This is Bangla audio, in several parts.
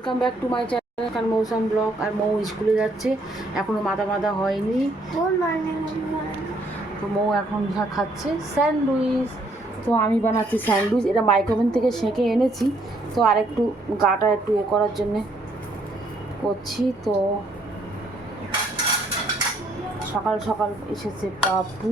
Welcome back to my channel কারণ মৌসাম ব্লগ আর মৌ স্কুলে যাচ্ছে। এখনও মাথা মাথা হয়নি। তো মৌ এখন যা খাচ্ছে। স্যান্ডউইচ তো আমি বানাচ্ছি স্যান্ডউইচ এটা মাইক্রোওভেন থেকে সেঁকে এনেছি। তো আর একটু গাটা একটু এ করার জন্যে করছি। তো সকাল সকাল এসেছে পাপু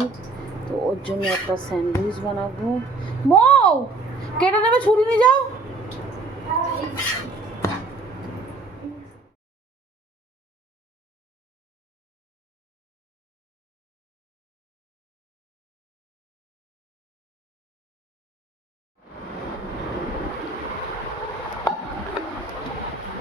তো ওর জন্য একটা স্যান্ডউইচ বানাবো। মৌ! কেটে নেবে ছুরি নিয়ে যাও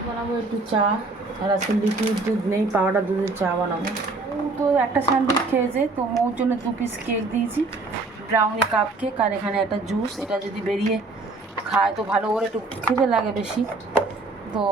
বানাবো একটু চা আর আজকে লিকুইড দুধ নেই পাউডার দুধের চা বানাবো। তো একটা স্যান্ডউইচ খেয়েছে তো মোর জন্য দু পিস কেক দিয়েছি ব্রাউনি কাপ কেক আর এখানে একটা জুস এটা যদি বেরিয়ে খায় তো ভালো করে একটু খেতে লাগে বেশি। তো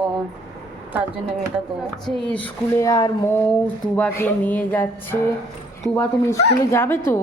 তার জন্য আমি এটা তো হচ্ছে স্কুলে আর মৌ তুবাকে নিয়ে যাচ্ছে। তুবা তুমি স্কুলে যাবে তো?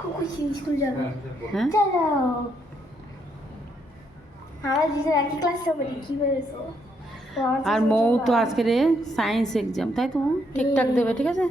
খুব খুশি স্কুল যাবে। হ্যাঁ চলো। আমরা দুজন একই ক্লাসে পড়ি কি বলেছ? আর মৌ তো। আজকের সায়েন্স এক্সাম তাই তো? ঠিকঠাক দেবে ঠিক আছে।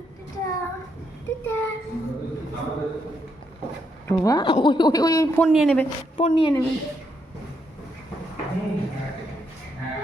বাবা ওই ওই ফোন নিয়ে নেবে ফোন নিয়ে নেবে।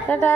টাটা।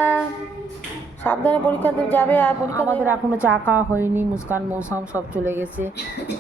সাবধানে পরীক্ষা দিতে যাবে আর পরীক্ষা আমাদের এখনও চা খাওয়া হয়নি মুস্কান মৌসাম সব চলে গেছে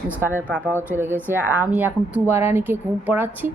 মুস্কানের পাপাও চলে গেছে আর আমি এখন তুবারানিকে ঘুম পড়াচ্ছি।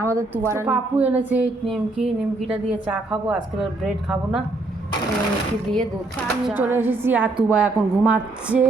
আমাদের তুবারানি পাপু এনেছে নিমকি নিমকিটা দিয়ে চা খাব আজকে আর ব্রেড খাব না। নিমকি দিয়ে দুধ চলে এসেছি আর তুবা এখন ঘুমাচ্ছে।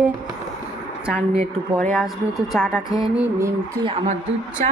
চাননি একটু পরে আসবে তো চাটা খেয়ে নিই নিমকি আমার দুধ চা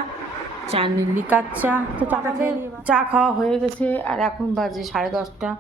চাননি লিকার চা। তো চাটা খেয়ে চা খাওয়া হয়ে গেছে আর এখন বাজে সাড়ে দশটা।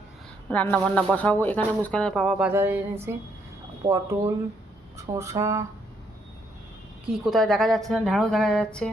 রান্না বান্না বসাবো এখানে মুস্কানের বাবা বাজারে এনেছে। পটল শসা কি কোথায় দেখা যাচ্ছে না ঢেঁড়স দেখা যাচ্ছে।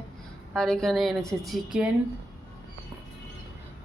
আর এখানে এনেছে চিকেন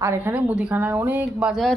আর এখানে মুদিখানার অনেক বাজার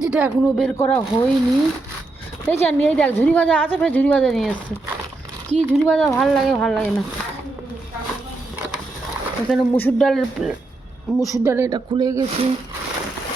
যেটা এখনও বের করা হয়নি। এই যা, নিয়ে দেখ, ঝুড়ি ভাজা আছে ফের ঝুড়ি ভাজা নিয়ে এসছে। কী ঝুড়ি ভাজা, ভালো লাগে ভালো লাগে না। এখানে মুসুর ডালের মুসুর ডালে এটা খুলে গেছে।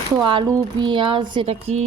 তো আলু, পেঁয়াজ, এটা কি?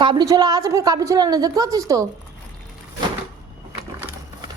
কাবলি ছোলা আছে ফের কাবলি ছোলা না দেখতে পাচ্ছিস তো?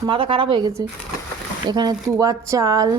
মাথা খারাপ হয়ে গেছে। এখানে তুবার চাল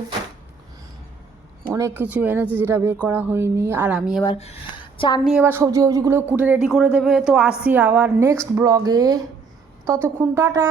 অনেক কিছু এনেছে যেটা বের করা হয়নি। আর আমি এবার চাটনি এবার সবজি সবজিগুলো কুটে রেডি করে দেবে। তো আসি আবার নেক্সট ব্লগে ততক্ষণ টাটা।